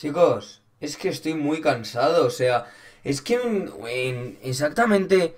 Chicos, es que estoy muy cansado, o sea, es que en, en exactamente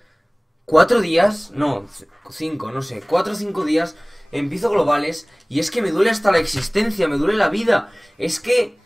cuatro días, no, cinco, no sé, cuatro o cinco días empiezo globales y es que me duele hasta la existencia, me duele la vida, es que...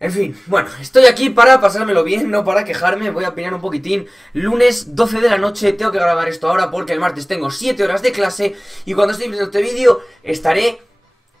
En fin, bueno, estoy aquí para pasármelo bien, no para quejarme, voy a opinar un poquitín. Lunes 12 de la noche, tengo que grabar esto ahora porque el martes tengo 7 horas de clase y cuando estoy viendo este vídeo estaré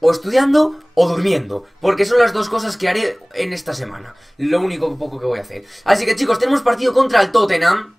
o estudiando o durmiendo, porque son las dos cosas que haré en esta semana. Lo único poco que voy a hacer. Así que chicos, tenemos partido contra el Tottenham.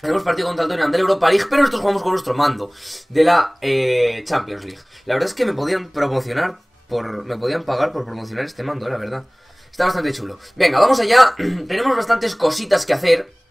Tenemos partido contra el Tottenham de la Europa League, pero nosotros jugamos con nuestro mando de la eh, Champions League. La verdad es que me podían promocionar por... Me podían pagar por promocionar este mando, eh, la verdad. Está bastante chulo. Venga, vamos allá. tenemos bastantes cositas que hacer.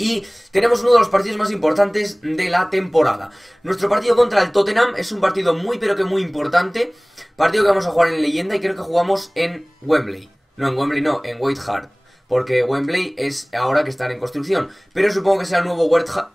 Y tenemos uno de los partidos más importantes de la temporada. Nuestro partido contra el Tottenham es un partido muy pero que muy importante. Partido que vamos a jugar en leyenda y creo que jugamos en Wembley. No, en Wembley no, en White Hart. Porque Wembley es ahora que están en construcción. Pero supongo que será el nuevo White Hart.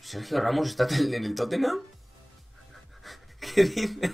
¿Sergio Ramos está en el Tottenham? ¿Qué dice?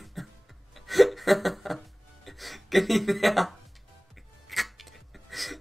¿Qué dice?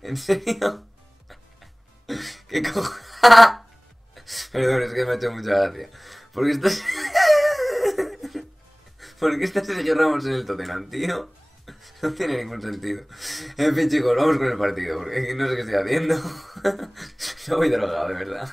¿En serio? ¿Qué cojo? Perdón, es que me ha hecho mucha gracia. Porque estás. ¿Por qué está Ramos en el Tottenham, tío? No tiene ningún sentido. En fin, chicos, vamos con el partido, porque no sé qué estoy haciendo. No voy drogado, de verdad.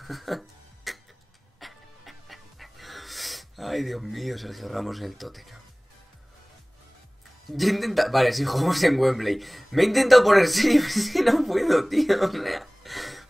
Ay, Dios mío, Sergio Ramos en el Tottenham. Yo he intentado... Vale, si jugamos en Wembley. Me he intentado poner serio, pero no puedo, tío.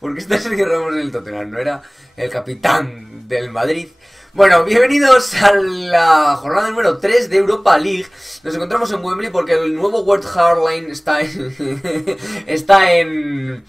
Porque está Sergio Ramos en el Tottenham, no era el capitán del Madrid. Bueno, bienvenidos a la jornada número 3 de Europa League. Nos encontramos en Wembley porque el nuevo World Hard Line está en... está en...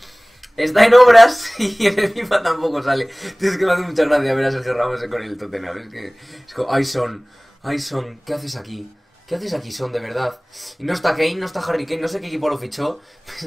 Está en obras y en el FIFA tampoco sale. Tío, Es que me hace mucha gracia ver a Sergio Ramos con el Tottenham. Es que... Es como... Ay, Son. Ay, Son. ¿Qué haces aquí? ¿Qué haces aquí, Son, de verdad? Y no está Kane, no está Harry Kane, no sé qué equipo lo fichó.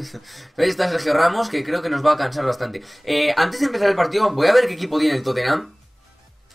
Ahí está Sergio Ramos, que creo que nos va a cansar bastante. Eh, antes de empezar el partido, voy a ver qué equipo tiene el Tottenham.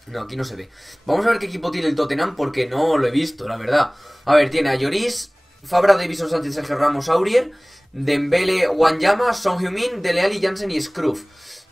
No, aquí no se ve. Vamos a ver qué equipo tiene el Tottenham porque no lo he visto, la verdad. A ver, tiene a Lloris, Fabra, Davison Sánchez, Sergio Ramos, Aurier, Dembele, Wanyama, Son Heung-min, Dele Alli, Jansen y Scruff.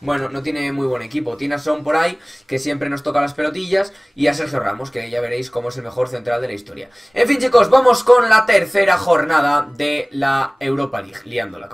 Bueno, no tiene muy buen equipo. Tiene a Son por ahí, que siempre nos toca las pelotillas, y a Sergio Ramos, que ya veréis cómo es el mejor central de la historia. En fin, chicos, vamos con la tercera jornada de la Europa League, liándola.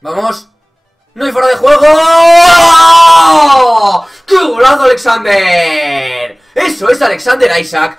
¡Vamos! ¡No hay fuera de juego! ¡Qué golazo, Alexander! ¡Eso es Alexander Isaac!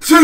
¡Sí!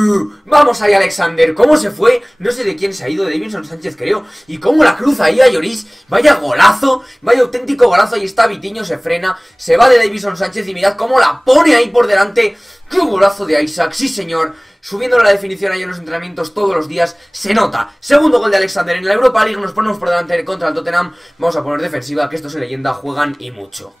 Vamos ahí, Alexander. ¿Cómo se fue? No sé de quién se ha ido, de Sánchez, creo. Y cómo la cruza ahí a Lloris. Vaya golazo, vaya auténtico golazo. Ahí está, Vitiño se frena. Se va de Davidson Sánchez y mirad cómo la pone ahí por delante. ¡Qué golazo de Isaac! Sí, señor. Subiendo la definición ahí en los entrenamientos todos los días, se nota. Segundo gol de Alexander en la Europa League. Nos ponemos por delante contra el Tottenham. Vamos a poner defensiva, que estos en leyenda juegan y mucho.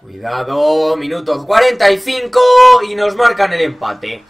Cuidado, minuto 45 y nos marcan el empate.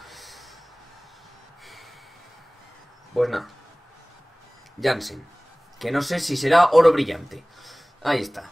Pues nada. Jansen. Que no sé si será oro brillante. Ahí está.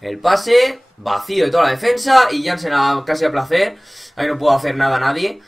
El pase, vacío de toda la defensa y Jansen a, casi a placer. Ahí no puedo hacer nada a nadie.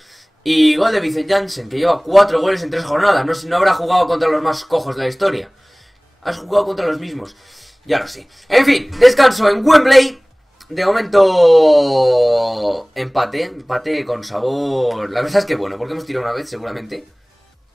Y gol de Vicent Jansen, que lleva cuatro goles en tres jornadas. No, no habrá jugado contra los más cojos de la historia. Has jugado contra los mismos. Ya lo sé. En fin, descanso en Wembley. De momento empate, empate con sabor. La verdad es que bueno, porque hemos tirado una vez seguramente.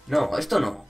No, esto no.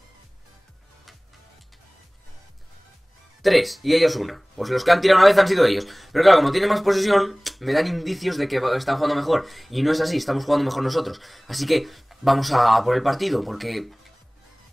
Tres, y ellos una. Pues los que han tirado una vez han sido ellos. Pero claro, como tienen más posesión, me dan indicios de que están jugando mejor. Y no es así, estamos jugando mejor nosotros. Así que vamos a por el partido, porque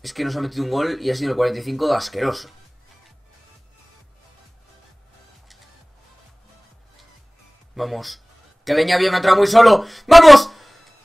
es que nos ha metido un gol y ha sido el 45 de asqueroso. Vamos. Que Leña había entrado muy solo. ¡Vamos!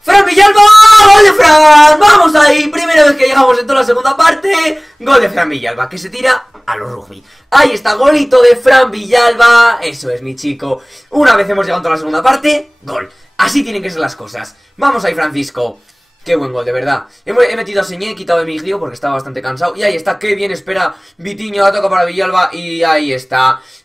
¡Fran Villalba! ¡Gol de Fran! ¡Vamos ahí! Primera vez que llegamos en toda la segunda parte. Gol de Fran Villalba, que se tira a los rugby. Ahí está, golito de Fran Villalba. Eso es, mi chico. Una vez hemos llegado en toda la segunda parte, gol. Así tienen que ser las cosas. Vamos ahí, Francisco. Qué buen gol, de verdad. He, metido a Señé, he quitado a Miglio porque estaba bastante cansado. Y ahí está, qué bien espera Vitiño, la toca para Villalba. Y ahí está,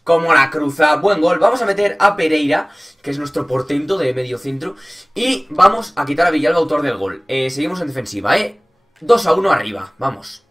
como la cruza. Buen gol. Vamos a meter a Pereira, que es nuestro portento de medio centro. Y vamos a quitar a Villalba, autor del gol. Eh, seguimos en defensiva, ¿eh? 2 a 1 arriba, vamos.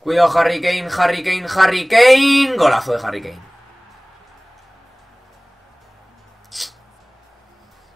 Cuidado, Harry Kane, Harry Kane, Harry Kane. Golazo de Harry Kane.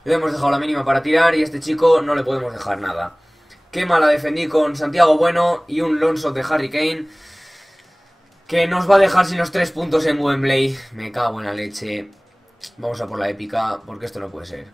Le hemos dejado la mínima para tirar y a este chico no le podemos dejar nada. Qué mala defendí con Santiago Bueno y un Lonso de Harry Kane. Que nos va a dejar sin los tres puntos en Wembley. Me cago en la leche. Vamos a por la épica, porque esto no puede ser.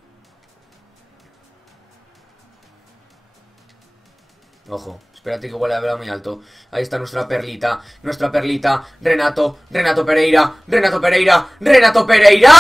Ojo. Espérate que igual a muy alto. Ahí está nuestra perlita. Nuestra perlita. Renato. Renato Pereira. Renato Pereira. Renato Pereira.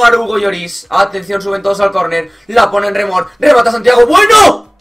Para Hugo Lloris. Atención, suben todos al córner. La pone en remor. Remata Santiago. ¡Bueno!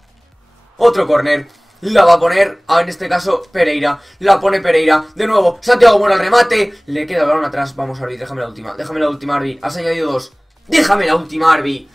Otro córner. La va a poner, en este caso, Pereira. La pone Pereira. De nuevo, Santiago bueno al remate. Le queda el balón atrás. Vamos, Arby, déjame la última. Déjame la última, Arby. Has añadido dos. Déjame la última, Arby.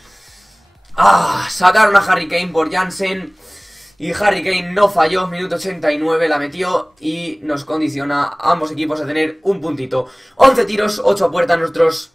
Ah, sacaron a Harry Kane por Jansen. Y Harry Kane no falló, minuto 89 la metió y nos condiciona a ambos equipos a tener un puntito. 11 tiros, 8 a puerta nuestros...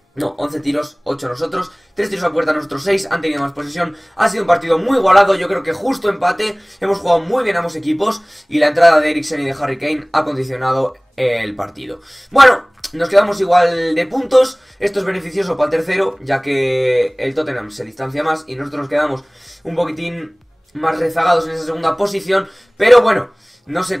No, 11 tiros, 8 nosotros, 3 tiros a puerta nuestros 6, han tenido más posesión. Ha sido un partido muy igualado, yo creo que justo empate. Hemos jugado muy bien ambos equipos y la entrada de Eriksen y de Harry Kane ha condicionado el partido. Bueno, nos quedamos igual de puntos. Esto es beneficioso para el tercero, ya que el Tottenham se distancia más y nosotros nos quedamos un poquitín más rezagados en esa segunda posición. Pero bueno, no sé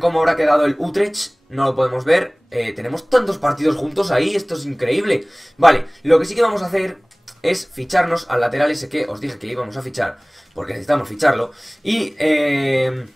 cómo habrá quedado el Utrecht, no lo podemos ver. Eh, tenemos tantos partidos juntos ahí, esto es increíble. Vale, lo que sí que vamos a hacer es ficharnos al lateral ese que os dije que íbamos a fichar, porque necesitamos ficharlo. Y eh,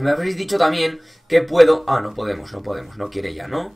me habéis dicho también que puedo... Ah, no podemos, no podemos, no quiere ya, ¿no?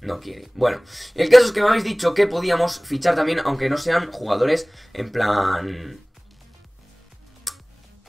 no quiere. Bueno, el caso es que me habéis dicho que podíamos fichar también, aunque no sean jugadores en plan...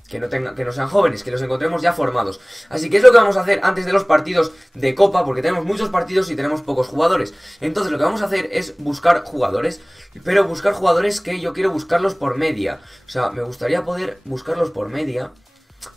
Que no, tenga, que no sean jóvenes, que los encontremos ya formados. Así que es lo que vamos a hacer antes de los partidos de Copa, porque tenemos muchos partidos y tenemos pocos jugadores. Entonces lo que vamos a hacer es buscar jugadores, pero buscar jugadores que yo quiero buscarlos por media. O sea, me gustaría poder buscarlos por media.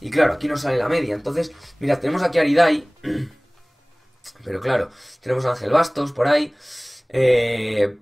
Y claro, aquí no sale la media. Entonces, mira, tenemos aquí a Aridai. Pero claro, tenemos a Ángel Bastos por ahí. Eh,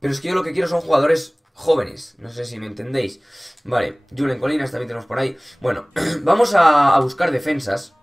pero es que yo lo que quiero son jugadores jóvenes. No sé si me entendéis. Vale, Julen Colinas también tenemos por ahí. Bueno, vamos a, buscar defensas.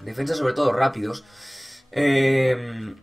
Defensas sobre todo rápidos. Eh,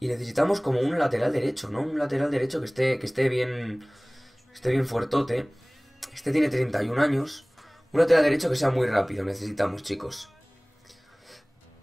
y necesitamos como un lateral derecho, ¿no? Un lateral derecho que esté, que esté bien. Esté bien fuertote. Este tiene 31 años. Un lateral derecho que sea muy rápido, necesitamos, chicos.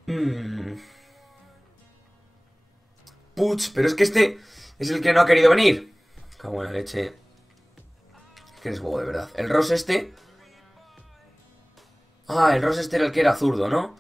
Mm. Puch, pero es que este es el que no ha querido venir. Cago en la leche. Que es huevo, de verdad. El Ross este... Ah, el Ross este era el que era zurdo, ¿no?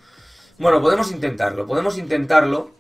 Bueno, podemos intentarlo, podemos intentarlo.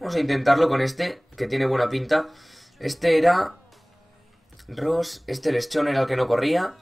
Vamos a intentarlo con este, que tiene buena pinta. Este era... Ross, este Leschón era el que no corría.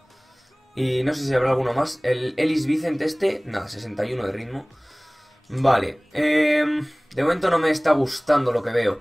Y no sé si habrá alguno más. El Ellis Vicent este, nada, 61 de ritmo. Vale, eh, de momento no me está gustando lo que veo.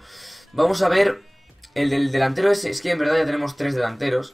Vamos a ver el del delantero ese. Es que en verdad ya tenemos tres delanteros.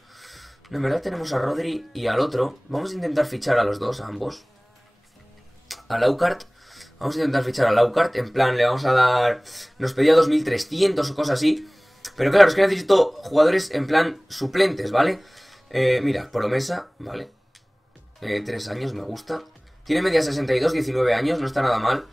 En verdad tenemos a Rodri y al otro. Vamos a intentar fichar a los dos, a ambos. A Laukart. Vamos a intentar fichar a Laukart. En plan, le vamos a dar... Nos pedía 2300 o cosas así. Pero claro, es que necesito jugadores en plan suplentes, ¿vale? Eh, mira, promesa, ¿vale? Eh, tres años, me gusta. Tiene media 62, 19 años, no está nada mal.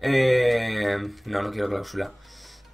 Eh, no, no quiero cláusula.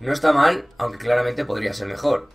No está mal, aunque claramente podría ser mejor.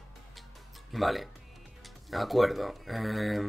Vale. De acuerdo. Eh,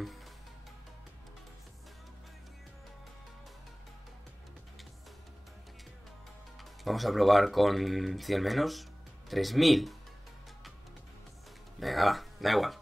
vamos a probar con 100 menos. 3000. Venga, va, da igual.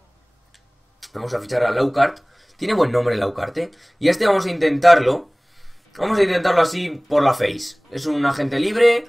Vamos a fichar a Lowcart. Tiene buen nombre Lowcart, ¿eh? Y este vamos a intentarlo Vamos a intentarlo así por la face. Es un agente libre.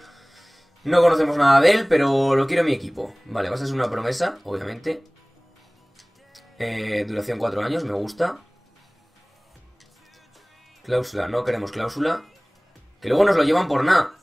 No conocemos nada de él, pero lo quiero mi equipo. Vale, va a ser una promesa, obviamente. Eh, duración 4 años, me gusta. Cláusula, no queremos cláusula. Que luego nos lo llevan por nada.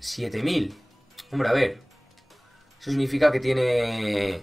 7000. Hombre, a ver. Eso significa que tiene...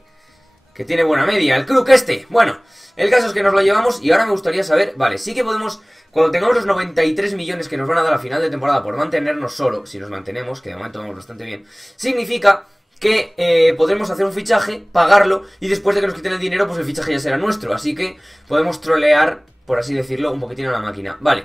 Que tiene buena media. El Kruk este. Bueno, el caso es que nos lo llevamos y ahora me gustaría saber... Vale, sí que podemos... Cuando tengamos los 93 millones que nos van a dar a final de temporada por mantenernos solo, si nos mantenemos, que de momento vamos bastante bien, significa que eh, podremos hacer un fichaje, pagarlo, y después de que nos quiten el dinero, pues el fichaje ya será nuestro. Así que podemos trolear, por así decirlo, un poquitín a la máquina. Vale.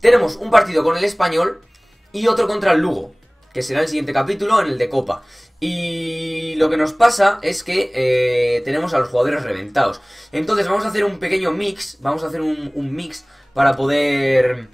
Tenemos un partido con el español y otro contra el Lugo, que será el siguiente capítulo en el de Copa. Y lo que nos pasa es que eh, tenemos a los jugadores reventados. Entonces vamos a hacer un pequeño mix, vamos a hacer un, un mix para poder...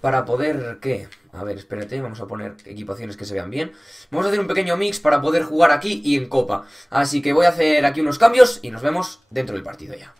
Para poder... ¿qué? A ver, espérate, vamos a poner equipaciones que se vean bien. Vamos a hacer un pequeño mix para poder jugar aquí y en Copa. Así que voy a hacer aquí unos cambios y nos vemos dentro del partido ya.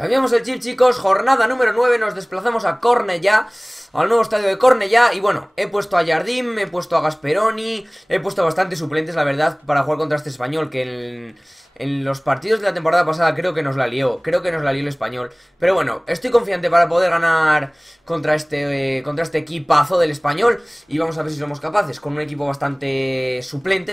Cambiamos el chip, chicos. Jornada número 9. Nos desplazamos a Cornellá. Al nuevo estadio de Cornellá. Y bueno, he puesto a Jardim, he puesto a Gasperoni. He puesto bastantes suplentes, la verdad, para jugar contra este español. Que en, los partidos de la temporada pasada creo que nos la lió. Creo que nos la lió el español. Pero bueno, estoy confiante para poder ganar contra este, eh, contra este equipazo del español. Y vamos a ver si somos capaces. Con un equipo bastante suplente,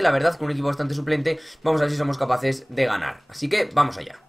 la verdad, con un equipo bastante suplente. Vamos a ver si somos capaces de ganar. Así que vamos allá.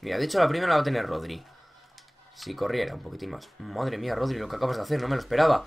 Mira, de hecho la primera la va a tener Rodri. Si corriera un poquitín más. Madre mía, Rodri, lo que acabas de hacer, no me lo esperaba.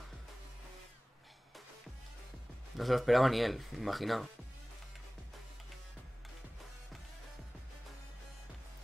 No se lo esperaba ni él, imaginado.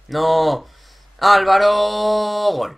¡No! ¡Álvaro! Gol.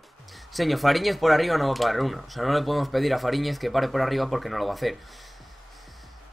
Señor, Fariñez por arriba no va a parar una. O sea, no le podemos pedir a Fariñez que pare por arriba porque no lo va a hacer.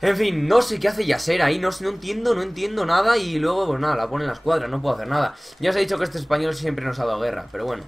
En fin, no sé qué hace Yaser ahí, no, no entiendo, no entiendo nada y luego, pues nada, la pone en la escuadra, no puedo hacer nada. Ya os he dicho que este español siempre nos ha dado guerra, pero bueno.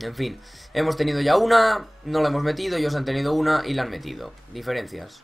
En fin, hemos tenido ya una, no la hemos metido, ellos han tenido una y la han metido. Diferencias.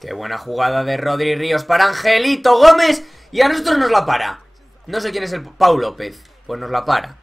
Qué buena jugada de Rodri Ríos para Angelito Gómez y a nosotros nos la para. No sé quién es el Pau López, pues nos la para.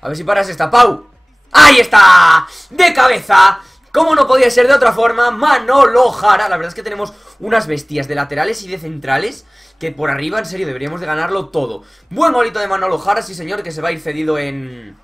A ver si paras esta, Pau. ¡Ahí está! ¡De cabeza! Como no podía ser de otra forma, Manolo Jara La verdad es que tenemos unas bestias de laterales y de centrales Que por arriba, en serio, deberíamos de ganarlo todo Buen golito de Manolo Jara, sí señor, que se va a ir cedido en...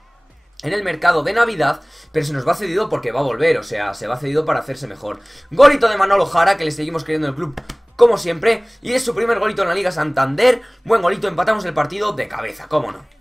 En el mercado de Navidad, pero se nos va cedido porque va a volver, o sea, se va cedido para hacerse mejor. Golito de Manolo Jara, que le seguimos queriendo en el club como siempre, y es su primer golito en la Liga Santander. Buen golito, empatamos el partido de cabeza, cómo no.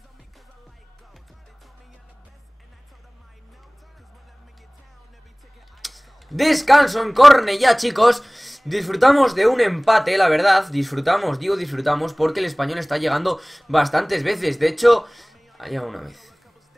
Descanso en ya chicos. Disfrutamos de un empate, la verdad. Disfrutamos, digo disfrutamos Porque el español está llegando bastantes veces. De hecho, ha llegado una vez.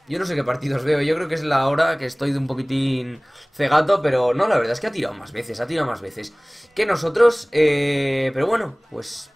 Yo no sé qué partidos veo. Yo creo que es la hora que estoy de un poquitín cegato Pero no, la verdad es que ha tirado más veces Ha tirado más veces que nosotros. Eh, Pero bueno, pues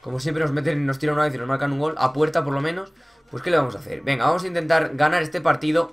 Como siempre nos meten, nos tiran una vez y nos marcan un gol A puerta por lo menos Pues ¿qué le vamos a hacer? Venga, vamos a intentar ganar este partido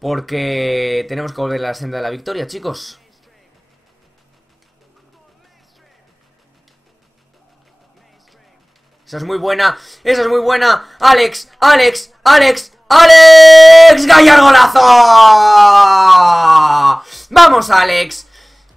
porque tenemos que volver a la senda de la victoria, chicos. Esa es muy buena, esa es muy buena. Alex, Alex, Alex, Alex Gallargolazo. Vamos Alex.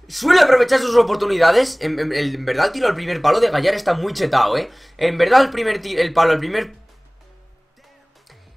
Suele aprovechar sus oportunidades. En, verdad el tiro al primer palo de Gallar está muy chetado, eh En verdad el primer el palo, el primer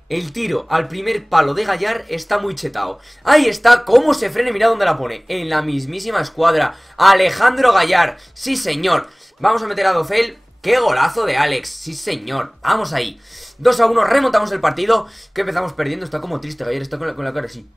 el tiro al primer palo de Gallar está muy chetado. Ahí está, cómo se frena, mira dónde la pone. En la mismísima escuadra. Alejandro Gallar, sí señor. Vamos a meter a Docel. ¡Qué golazo de Alex! Sí señor, vamos ahí. 2 a 1, remontamos el partido. Que empezamos perdiendo, está como triste Gallar, está con la, con la cara así.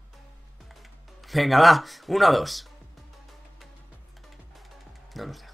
Venga, va, 1 a 2. No nos deja.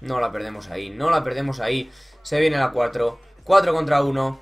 No la perdemos ahí, no la perdemos ahí. Se viene la 4. 4 contra 1.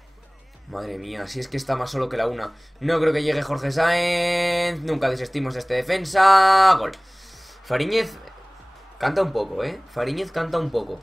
Madre mía, si es que está más solo que la 1. No creo que llegue Jorge Sáenz. Nunca desestimos este defensa. Gol. Fariñez canta un poco, ¿eh? Fariñez canta un poco.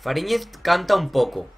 Fariñez canta un poco.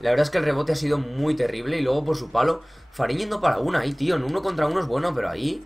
La verdad es que el rebote ha sido muy terrible. Y luego por su palo. Fariñez no para una ahí, tío. En uno contra uno es bueno, pero ahí.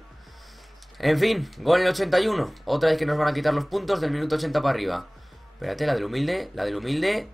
En fin, gol en el 81. Otra vez que nos van a quitar los puntos del minuto 80 para arriba. Espérate, la del humilde. La del humilde.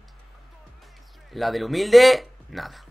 La del humilde, nada.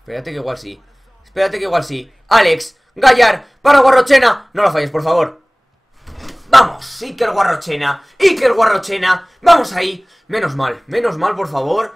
Espérate que igual sí. Espérate que igual sí. Alex, Gallar para Guarrochena. No lo falles, por favor. Vamos, Iker Guarrochena. Iker Guarrochena. Vamos ahí. Menos mal, menos mal, por favor.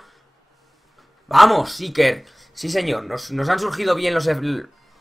Vamos, Iker. Sí, señor. Nos, nos han surgido bien los...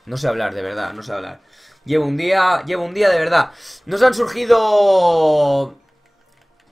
No sé hablar, de verdad, no sé hablar. Llevo un día, llevo un día de verdad. Nos han surgido...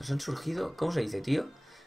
Nos han surgido... ¿Cómo se dice, tío?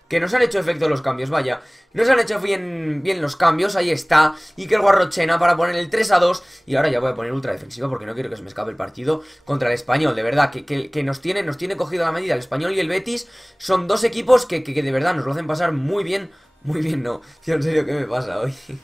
Que nos han hecho efecto los cambios, vaya. Nos han hecho bien, bien los cambios, ahí está. El Guarrochena para poner el 3 a 2 Y ahora ya voy a poner ultra defensiva porque no quiero que se me escape el partido Contra el Español, de verdad Que, que, nos, tiene, nos tiene cogido la medida El Español y el Betis. Son dos equipos que, que, de verdad nos lo hacen pasar muy bien Muy bien, no. En serio, ¿qué me pasa hoy?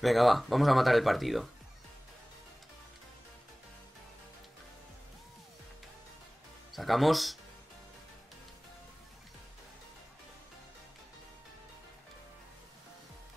Venga, va, vamos a matar el partido Sacamos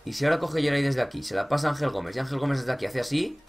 Y si ahora coge Geray desde aquí, se la pasa a Ángel Gómez y Ángel Gómez desde aquí hace así.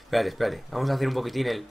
Espérate, espérate. Vamos a hacer un poquitín el...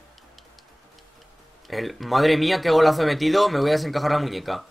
El... Madre mía, qué golazo he metido. Me voy a desencajar la muñeca.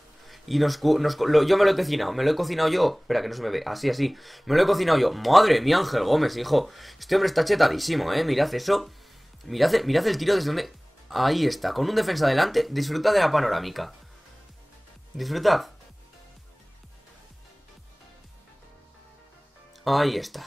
Y nos, yo me lo he cocinado, me lo he cocinado yo. Espera, que no se me ve. Así, así. Me lo he cocinado yo. Madre mía, Ángel Gómez, hijo. Este hombre está chetadísimo, eh. Mirad eso. Mirad, mirad el tiro desde donde. Ahí está. Con un defensa adelante. Disfrutad de la panorámica. Disfrutad. Ahí está.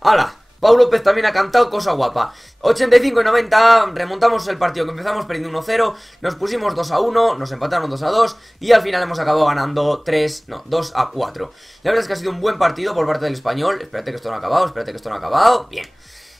¡Hala! Pau López también ha cantado, cosa guapa 85 y 90, remontamos el partido que empezamos perdiendo 1-0 Nos pusimos 2-1, nos empataron 2-2 Y al final hemos acabado ganando 3, no, 2-4 La verdad es que ha sido un buen partido por parte del español Espérate que esto no ha acabado, espérate que esto no ha acabado Bien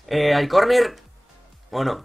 eh, Hay corner Bueno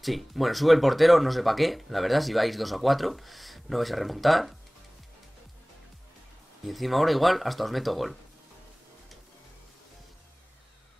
Sí, bueno, sube el portero, no sé para qué La verdad, si vais 2-4 No vais a remontar. Y encima ahora igual hasta os meto gol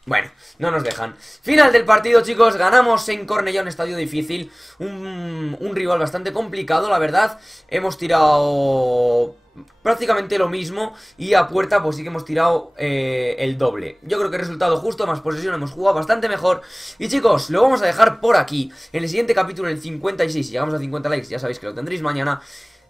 bueno, no nos dejan. Final del partido, chicos. Ganamos en Cornellón, estadio difícil. Un, rival bastante complicado, la verdad. Hemos tirado prácticamente lo mismo y a puerta pues sí que hemos tirado eh, el doble Yo creo que resultado justo, más posesión, hemos jugado bastante mejor Y chicos, lo vamos a dejar por aquí En el siguiente capítulo, el 56, si llegamos a 50 likes, ya sabéis que lo tendréis mañana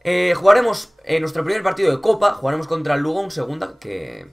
eh, Jugaremos en nuestro primer partido de Copa Jugaremos contra el Lugo, un segunda Que,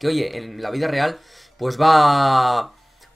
que oye, en la vida real pues va...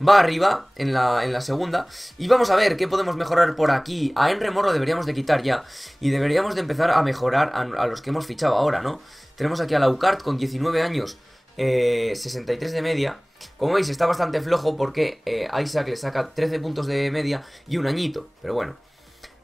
Va arriba en la, en la segunda. Y vamos a ver qué podemos mejorar por aquí. A Enremor lo deberíamos de quitar ya. Y deberíamos de empezar a mejorar a, los que hemos fichado ahora, ¿no? Tenemos aquí a Laucart con 19 años eh, 63 de media. Como veis está bastante flojo porque eh, Isaac le saca 13 puntos de media y un añito. Pero bueno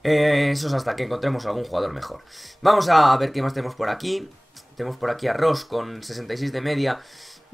eh, Eso es hasta que encontremos algún jugador mejor. Vamos a ver qué más tenemos por aquí. Tenemos por aquí a Ross con 66 de media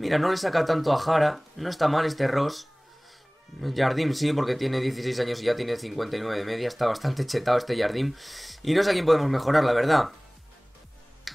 Mira, no le saca tanto a Jara. No está mal este Ross. Jardim sí, porque tiene 16 años y ya tiene 59 de media. Está bastante chetado este Jardim. Y no sé a quién podemos mejorar, la verdad.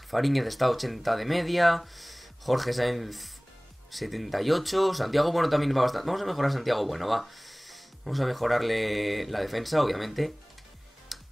Fariñez está 80 de media. Jorge Sainz 78. Santiago Bueno también va bastante. Vamos a mejorar a Santiago Bueno, va. Vamos a mejorarle la defensa, obviamente.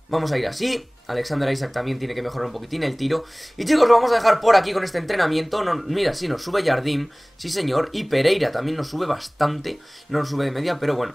Vamos a ir así. Alexander Isaac también tiene que mejorar un poquitín el tiro. Y chicos, lo vamos a dejar por aquí con este entrenamiento. No, mira, sí, nos sube Jardim, sí señor. Y Pereira también nos sube bastante. No nos sube de media, pero bueno.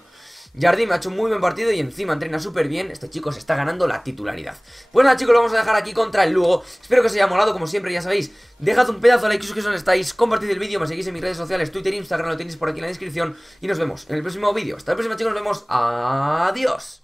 Jardim ha hecho un muy buen partido y encima entrena súper bien. Este chico se está ganando la titularidad. Pues nada, chicos, lo vamos a dejar aquí contra el Lugo. Espero que os haya molado, como siempre, ya sabéis. Dejad un pedazo de like, si donde estáis. Compartid el vídeo, me seguís en mis redes sociales, Twitter, Instagram, lo tenéis por aquí en la descripción. Y nos vemos en el próximo vídeo. Hasta la próxima, chicos, nos vemos. Adiós.